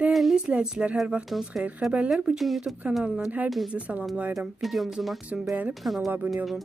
Dəyərli izləyicilər, hər vaxtınız xeyir. Xəbərlər bu gün YouTube kanalından hər birinizi salamlayıram. Videomuzu maksimum bəyənib kanala abunə olun.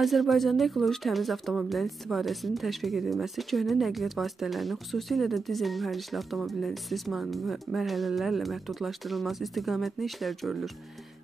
Azərbaycanda ekoloji təmiz avtomobillərin istifadəsinin təşviq edilməsi, köhnə nəqliyyat vasitələrinin, xüsusilə də dizel mühərrikli avtomobillərin istismarının mərhələlərlə məhdudlaşdırılması istiqamətində işlər görülür.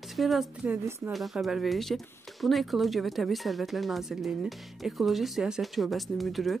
Sfera Trendisinadan xəbər verir ki, bunu Ekologiya və Təbii Sərvətlər Nazirliyinin Ekoloji Siyasət Şöbəsinin müdiri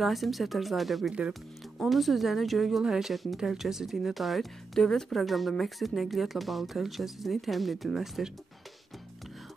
Rasim Sətərzadə bildirib. Onun sözlərinə görə yol hərəkətinin təhlükəsizliyinə dair dövlət proqramında məqsəd nəqliyyatla bağlı təhlükəsizliyin təmin edilməsidir.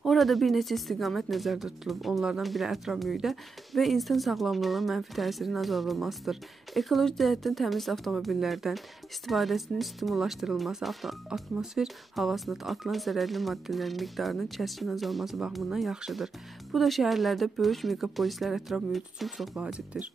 Orada bir neçə istiqamət nəzərdə tutulub. Onlardan biri ətraf mühitə və insan sağlamlığına mənfi təsirin azaldılmasıdır. Ekoloji cəhətdən təmiz avtomobillərdən istifadəsinin stimullaşdırılması, atmosfer havasına atılan zərərli maddələrin miqdarının kəskin azalması baxımından yaxşıdır. Bu da şəhərlərdə böyük megapolislər ətraf mühit üçün çox vacibdir.